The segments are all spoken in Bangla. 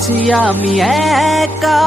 আছি আমি একা।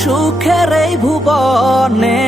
সুখের এই ভুবনে,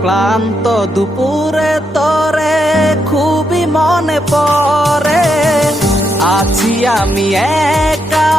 ক্লান্ত দুপুরে তরে, খুবই মনে পড়ে। আছি আমি একা,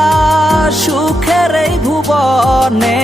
সুখের এই ভুবনে,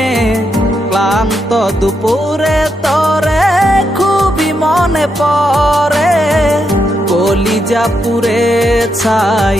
ক্লান্ত দুপুরে তরে, খুবই মনে পড়ে। কলিজা পুরে ছাই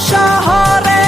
শহরে।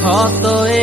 ক্ষত এ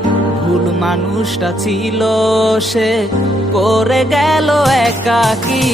ভুল মানুষটা ছিল সে করে গেল একাকি।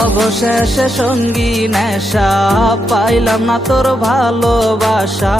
অবশেষে সঙ্গী নেশা পাইলাম না তোর ভালোবাসা।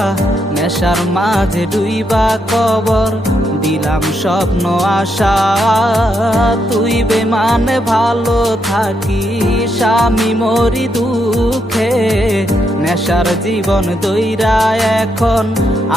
নেশার মাঝে ডুইবা কবর, দিলাম স্বপ্ন আশা। তুই বেমানে ভালো থাকি স্বামী মরি দুঃখে। নেশার জীবন দইরা এখন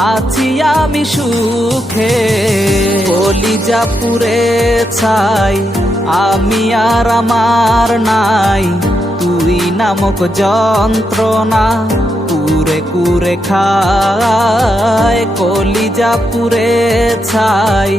আছি আমি সুখে। কলিজা পুরে ছাই, আমি আর আমার নাই। তুই নামক যন্ত্রণা কুরে কুরে খায়, কলিজা পুরে ছাই,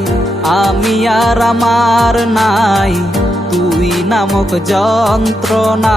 আমি আর আমার নাই। তুই নামক যন্ত্রণা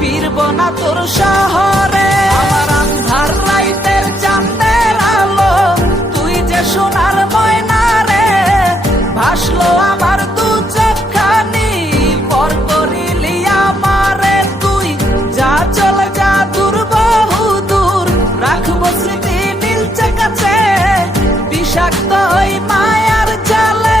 বিষাক্ত ওই মায়ার জালে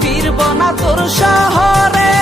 ফিরব না তোর শহরে।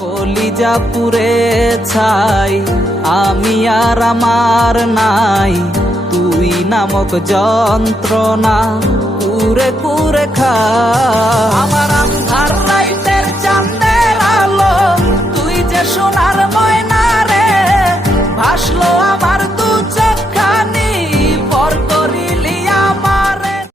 কলিজা পুরে ছাই, আমি আর আমার নাই। তুই নামক যন্ত্রণা পুরে পুরে খা। আমার আন্ধার লাইটের